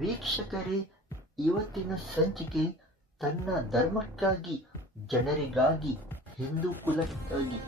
ವೀಕ್ಷಕರೇ, ಇವತ್ತಿನ ಸಂಚಿಕೆ ತನ್ನ ಧರ್ಮಕ್ಕಾಗಿ, ಜನರಿಗಾಗಿ, ಹಿಂದೂ ಕುಲಕ್ಕಾಗಿ,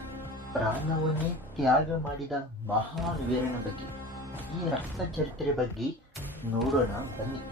ಪ್ರಾಣವನ್ನೇ ತ್ಯಾಗ ಮಾಡಿದ ಮಹಾನ್ ವೀರನ ಬಗ್ಗೆ, ಈ ರಕ್ತ ಚರಿತ್ರೆ ಬಗ್ಗೆ ನೋಡೋಣ, ಬನ್ನಿ.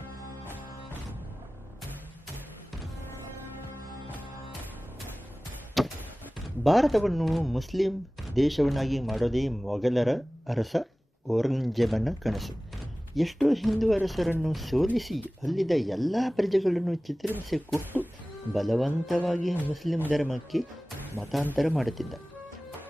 ಭಾರತವನ್ನು ಮುಸ್ಲಿಂ ದೇಶವನ್ನಾಗಿ ಮಾಡೋದೇ ಮೊಘಲರ ಅರಸ, ಔರಂಗಜೇಬನ ಕನಸು. ಎಷ್ಟೋ ಹಿಂದೂ ಅರಸರನ್ನು ಸೋಲಿಸಿ ಅಲ್ಲಿದ್ದ ಎಲ್ಲ ಪ್ರಜೆಗಳನ್ನು ಚಿತ್ರಹಿಂಸೆ ಕೊಟ್ಟು ಬಲವಂತವಾಗಿ ಮುಸ್ಲಿಂ ಧರ್ಮಕ್ಕೆ ಮತಾಂತರ ಮಾಡುತ್ತಿದ್ದ.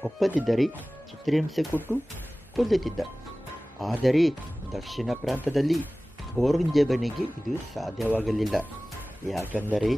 ಒಪ್ಪದಿದ್ದರೆ ಚಿತ್ರಹಿಂಸೆ ಕೊಟ್ಟು ಕೊಲ್ಲುತ್ತಿದ್ದ. ಆದರೆ ದಕ್ಷಿಣ ಪ್ರಾಂತದಲ್ಲಿ ಔರಂಗಜೇಬನಿಗೆ ಇದು ಸಾಧ್ಯವಾಗಲಿಲ್ಲ. ಯಾಕಂದರೆ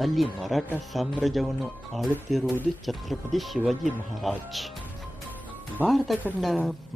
ಅಲ್ಲಿ ಮರಾಠ ಸಾಮ್ರಾಜ್ಯವನ್ನು ಆಳುತ್ತಿರುವುದು ಛತ್ರಪತಿ ಶಿವಾಜಿ ಮಹಾರಾಜ್. ಭಾರತ ಕಂಡ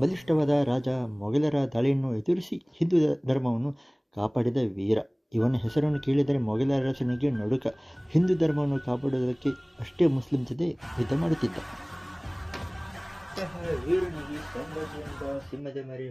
ಬಲಿಷ್ಠವಾದ ರಾಜ ಮೊಘಲರ ದಾಳಿಯನ್ನು ಎದುರಿಸಿ ಹಿಂದೂ ಧರ್ಮವನ್ನು ಕಾಪಾಡಿದ ವೀರ. ಇವನ ಹೆಸರನ್ನು ಕೇಳಿದರೆ ಮೊಘಲರ ಅರಸನಿಗೆ ನಡುಕ. ಹಿಂದೂ ಧರ್ಮವನ್ನು ಕಾಪಾಡುವುದಕ್ಕೆ ಅಷ್ಟೇ ಮುಸ್ಲಿಂ ಜೊತೆ ಯುದ್ಧ ಮಾಡುತ್ತಿದ್ದ. ವೀರನಿಗೆ ಸಿಂಹದ ಮರಿ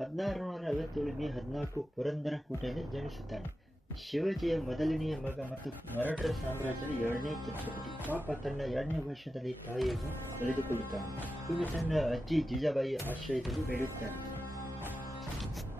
ಹದಿನಾರು ನೂರ ಐವತ್ತೇಳು ಹದಿನಾಲ್ಕು ಪುರಂದರ ಕೋಟೆಯಲ್ಲಿ ಜನಿಸುತ್ತಾನೆ. ಶಿವಾಜಿಯ ಮೊದಲನೆಯ ಮಗ ಮತ್ತು ಮರಾಠ ಸಾಮ್ರಾಜ್ಯದ ಎರಡನೇ ಛತ್ರಪತಿ. ಪಾಪ ತನ್ನ ಎರಡನೇ ವರ್ಷದಲ್ಲಿ ತಾಯಿಯನ್ನು ಕಳೆದುಕೊಳ್ಳುತ್ತಾನೆ. ಇವು ತನ್ನ ಅಜ್ಜಿ ಜಿಜಾಬಾಯಿ ಆಶ್ರಯದಲ್ಲಿ ಬೆಳೆಯುತ್ತಾನೆ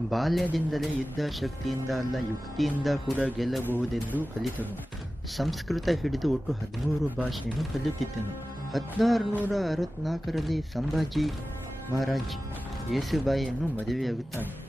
ಬಾಲ್ಯದಿಂದಲೇ ಯುದ್ಧ ಶಕ್ತಿಯಿಂದ ಅಲ್ಲ, ಯುಕ್ತಿಯಿಂದ ಕೂಡ ಗೆಲ್ಲಬಹುದೆಂದು ಕಲಿತನು. ಸಂಸ್ಕೃತ ಹಿಡಿದು ಒಟ್ಟು ಹದಿಮೂರು ಭಾಷೆಯನ್ನು ಕಲಿಯುತ್ತಿದ್ದನು. ಹದಿನಾರು ನೂರ ಅರವತ್ನಾಲ್ಕರಲ್ಲಿ ಸಂಭಾಜಿ ಮಹಾರಾಜ್ ಯೇಸುಬಾಯಿಯನ್ನು ಮದುವೆಯಾಗುತ್ತಾನೆ.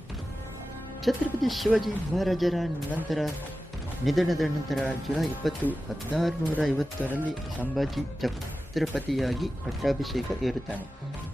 ಛತ್ರಪತಿ ಶಿವಾಜಿ ಮಹಾರಾಜರ ನಂತರ, ನಿಧನದ ನಂತರ ಜುಲೈ ಇಪ್ಪತ್ತು ಹದಿನಾರು ನೂರ ಐವತ್ತರಲ್ಲಿ ಸಂಭಾಜಿ ಛತ್ರಪತಿಯಾಗಿ ಪಟ್ಟಾಭಿಷೇಕ ಏರುತ್ತಾನೆ.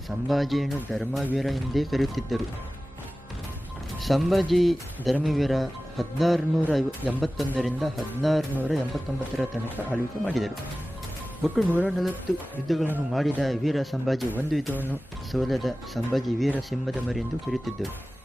ಸಂಭಾಜಿಯನ್ನು ಧರ್ಮವೀರ ಎಂದೇ ಕರೆಯುತ್ತಿದ್ದರು. ಸಂಭಾಜಿ ಧರ್ಮವೀರ ಹದಿನಾರು ನೂರ ಐವ, ಎಂಬತ್ತೊಂದರಿಂದ ಹದಿನಾರು ನೂರ ಎಂಬತ್ತೊಂಬತ್ತರ ತನಕ ಆಳ್ವಿಕೆ ಮಾಡಿದರು. ಒಟ್ಟು ನೂರ ನಲವತ್ತು ಯುದ್ಧಗಳನ್ನು ಮಾಡಿದ ವೀರ ಸಂಭಾಜಿ ಒಂದು ಯುದ್ಧವನ್ನು ಸೋಲದ ಸಂಭಾಜಿ ವೀರ ಸಿಂಹದ ಮರಿ ಎಂದು ಕರೆಯುತ್ತಿದ್ದರು.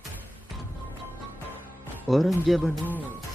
ಔರಂಗಜೇಬನು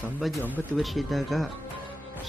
ಸಂಭಾಜಿ ಒಂಬತ್ತು ವರ್ಷ ಇದ್ದಾಗ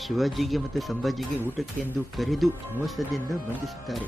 ಶಿವಾಜಿಗೆ ಮತ್ತು ಸಂಭಾಜಿಗೆ ಊಟಕ್ಕೆ ಎಂದು ಕರೆದು ಮೋಸದಿಂದ ಬಂಧಿಸುತ್ತಾರೆ.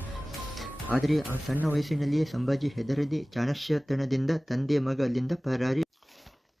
ಆದರೆ ಆ ಸಣ್ಣ ವಯಸ್ಸಿನಲ್ಲಿಯೇ ಸಂಭಾಜಿ ಹೆದರದೆ ಚಾಣಕ್ಯತನದಿಂದ ತಂದೆ ಮಗ ಅಲ್ಲಿಂದ ಪರಾರಿ.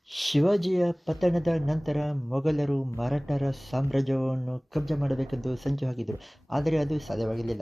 ಶಿವಾಜಿಯ ಪತನದ ನಂತರ ಮೊಘಲರು ಮರಾಠರ ಸಾಮ್ರಾಜ್ಯವನ್ನು ಕಬ್ಜ ಮಾಡಬೇಕೆಂದು ಸಂಚು ಹಾಕಿದರು. ಆದರೆ ಅದು ಸಾಧ್ಯವಾಗಿರಲಿಲ್ಲ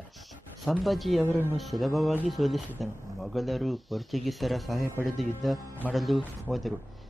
ಸಂಭಾಜಿ ಅವರನ್ನು ಸುಲಭವಾಗಿ ಸೋಲಿಸಿದನು. ಮೊಘಲರು ಪೋರ್ಚುಗೀಸರ ಸಹಾಯ ಪಡೆದು ಯುದ್ಧ ಮಾಡಲು ಹೋದರು.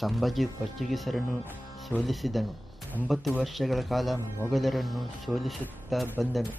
ಸಂಭಾಜಿ ಪೋರ್ಚುಗೀಸರನ್ನು ಸೋಲಿಸಿದನು. ಒಂಬತ್ತು ವರ್ಷಗಳ ಕಾಲ ಮೊಘಲರನ್ನು ಸೋಲಿಸುತ್ತಾ ಬಂದನು.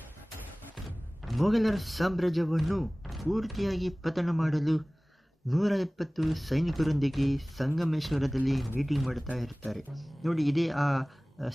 ಮೊಘಲರ ಸಾಮ್ರಾಜ್ಯವನ್ನು ಪೂರ್ತಿಯಾಗಿ ಪತನ ಮಾಡಲು ನೂರ ಎಪ್ಪತ್ತು ಸೈನಿಕರೊಂದಿಗೆ ಸಂಗಮೇಶ್ವರದಲ್ಲಿ ಮೀಟಿಂಗ್ ಮಾಡ್ತಾ ಇರ್ತಾರೆ. ನೋಡಿ, ಇದೇ ಆ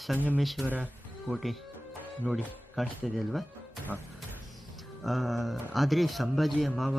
ಸಂಗಮೇಶ್ವರ ಕೋಟೆ ನೋಡಿ ಕಾಣಿಸ್ತಿದೆ ಅಲ್ವಾ? ಹಾಂ ಆದರೆ ಸಂಭಾಜಿಯ ಮಾವ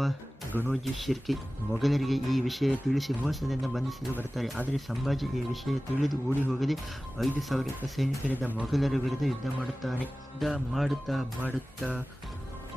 ಗಣೋಜಿ ಶಿರ್ಕೆ ಮೊಘಲರಿಗೆ ಈ ವಿಷಯ ತಿಳಿಸಿ ಮೋಸದಿಂದ ಬಂಧಿಸಲು ಬರ್ತಾರೆ ಆದರೆ ಸಂಭಾಜಿ ಈ ವಿಷಯ ತಿಳಿದು ಓಡಿ ಹೋಗದೆ ಐದು ಸಾವಿರ ಸೈನಿಕರಿದ್ದ ಮೊಘಲರ ವಿರುದ್ಧ ಯುದ್ಧ ಮಾಡುತ್ತಾನೆ. ಯುದ್ಧ ಮಾಡುತ್ತಾ ಮಾಡುತ್ತಾ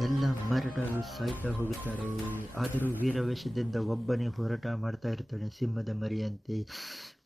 ಎಲ್ಲ ಮರಾಠರು ಸಾಯ್ತಾ ಹೋಗುತ್ತಾರೆ. ಆದರೂ ವೀರವೇಷದಿಂದ ಒಬ್ಬನೇ ಹೋರಾಟ ಮಾಡ್ತಾ ಇರ್ತಾನೆ ಸಿಂಹದ ಮರಿಯಂತೆ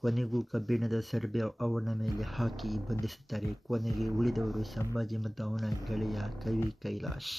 ಕೊನೆಗೂ ಕಬ್ಬಿಣದ ಸರ್ಬೆ ಅವನ ಮೇಲೆ ಹಾಕಿ ಬಂಧಿಸುತ್ತಾರೆ. ಕೊನೆಗೆ ಉಳಿದವರು ಸಂಭಾಜಿ ಮತ್ತು ಅವನ ಗೆಳೆಯ ಕವಿ ಕೈಲಾಶ್.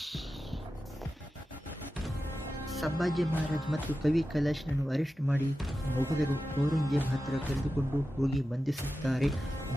ಸಂಭಾಜಿ ಮಹಾರಾಜ್ ಮತ್ತು ಕವಿ ಕಲಾಶ್ನನ್ನು ಅರೆಸ್ಟ್ ಮಾಡಿ ಮೊಘಲರು ಔರಂಗಜೇಬ್ ಹತ್ತಿರ ಕರೆದುಕೊಂಡು ಹೋಗಿ ಬಂಧಿಸುತ್ತಾರೆ.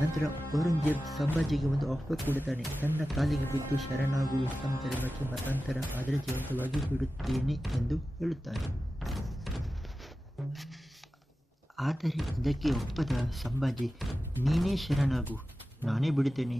ನಂತರ ಔರಂಗಜೇಬ್ ಸಂಭಾಜಿಗೆ ಒಂದು ಆಫರ್ ಕೊಡುತ್ತಾನೆ. ತನ್ನ ಕಾಲಿಗೆ ಬಿದ್ದು ಶರಣಾಗು ಇಸ್ಲಾಂ ಧರ್ಮಕ್ಕೆ ಮತಾಂತರ ಆದರೆ ಜೀವಂತವಾಗಿ ಬಿಡುತ್ತೇನೆ ಎಂದು ಹೇಳುತ್ತಾನೆ. ಆದರೆ ಇದಕ್ಕೆ ಒಪ್ಪದ ಸಂಭಾಜಿ, ನೀನೇ ಶರಣಾಗು, ನಾನೇ ಬಿಡುತ್ತೇನೆ,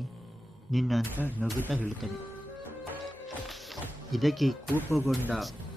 ನಿನ್ನ ಅಂತ ನಗುತ್ತಾ ಹೇಳುತ್ತಾನೆ. ಇದಕ್ಕೆ ಕೋಪಗೊಂಡ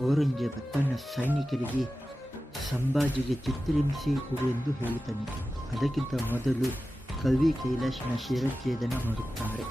ಔರಂಗಜೇಬ ತನ್ನ ಸೈನಿಕರಿಗೆ ಸಂಭಾಜಿಗೆ ಚಿತ್ರಹಿಂಸೆ ಕೊಡು ಎಂದು ಹೇಳುತ್ತಾನೆ. ಅದಕ್ಕಿಂತ ಮೊದಲು ಕವಿ ಕೈಲಾಶನ ಶಿರಚ್ಛೇದನ ಮಾಡುತ್ತಾರೆ.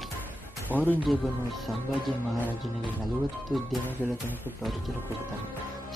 ಔರಂಗಜೇಬನು ಸಂಭಾಜಿ ಮಹಾರಾಜನಿಗೆ ನಲವತ್ತು ದಿನಗಳ ತನಕ ಟಾರ್ಚರ್ ಕೊಡುತ್ತಾನೆ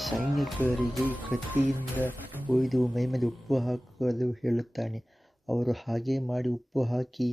ಸೈನಿಕರಿಗೆ ಕತ್ತಿಯಿಂದ ಕೊಯ್ದು ಮೈಮೇಲೆ ಉಪ್ಪು ಹಾಕಲು ಹೇಳುತ್ತಾನೆ. ಅವರು ಹಾಗೆ ಮಾಡಿ ಉಪ್ಪು ಹಾಕಿ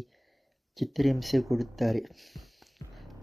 ಚಿತ್ರಹಿಂಸೆ ಕೊಡುತ್ತಾರೆ.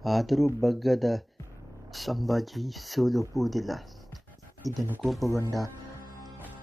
ಆದರೂ ಬಗ್ಗದ ಸಂಭಾಜಿ ಸೋಲೊಪ್ಪುವುದಿಲ್ಲ ಇದನ್ನು ಕೋಪಗೊಂಡ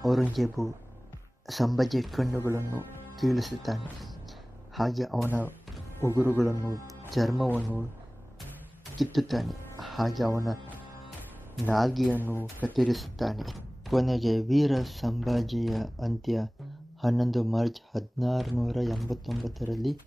ಔರಂಗಜೇಬು ಸಂಭಾಜಿ ಕಣ್ಣುಗಳನ್ನು ಕೀಳಿಸುತ್ತಾನೆ. ಹಾಗೆ ಅವನ ಉಗುರುಗಳನ್ನು, ಚರ್ಮವನ್ನು ಕಿತ್ತುತ್ತಾನೆ. ಹಾಗೆ ಅವನ ನಾಲ್ಗೆಯನ್ನು ಕತ್ತರಿಸುತ್ತಾನೆ. ಕೊನೆಗೆ ವೀರ ಸಂಭಾಜಿಯ ಅಂತ್ಯ ಹನ್ನೊಂದು ಮಾರ್ಚ್ ಹದಿನಾರು ನೂರ ಎಂಬತ್ತೊಂಬತ್ತರಲ್ಲಿ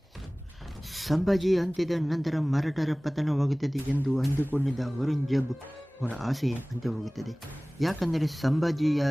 ಸಂಭಾಜಿ ಅಂತ್ಯದ ನಂತರ ಮರಾಠರ ಪತನವಾಗುತ್ತದೆ ಎಂದು ಅಂದುಕೊಂಡಿದ್ದ ಔರಂಗಜೇಬ್ ಅವನ ಆಸೆ ಅಂತ್ಯವಾಗುತ್ತದೆ. ಯಾಕಂದರೆ ಸಂಭಾಜಿಯ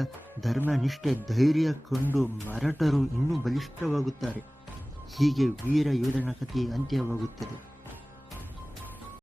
ಧರ್ಮ, ನಿಷ್ಠೆ, ಧೈರ್ಯ ಕಂಡು ಮರಾಠರು ಇನ್ನೂ ಬಲಿಷ್ಠವಾಗುತ್ತಾರೆ. ಹೀಗೆ ವೀರ ಯೋಧನ ಕಥೆ ಅಂತ್ಯವಾಗುತ್ತದೆ.